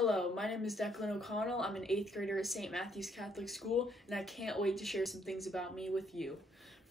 Hello, my name is Declan O'Connell. I'm an eighth grader at St. Matthew's Catholic School, and I can't wait to share some things about me with you.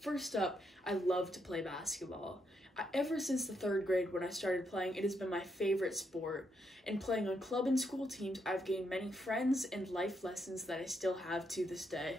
First up, I love to play basketball. I, ever since the third grade when I started playing, it has been my favorite sport. And playing on club and school teams, I've gained many friends and life lessons that I still have to this day.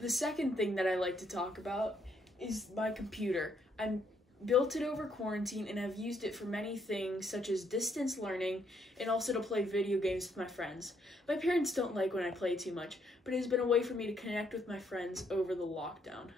The second thing that I like to talk about is my computer. I'm built it over quarantine and have used it for many things such as distance learning and also to play video games with my friends. My parents don't like when I play too much, but it has been a way for me to connect with my friends over the lockdown.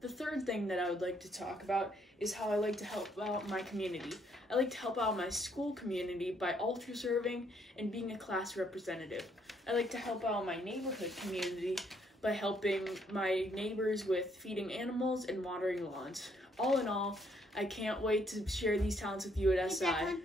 The third thing that I would like to talk about is how I like to help out my community. I like to help out my school community by altar serving and being a class representative. I like to help out my neighborhood community by helping my neighbors with feeding animals and watering lawns all in all, I can't wait to share these talents with you at Hey, SI. Declan.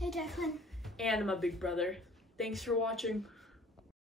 Hey, Declan. And my big brother. Thanks for watching.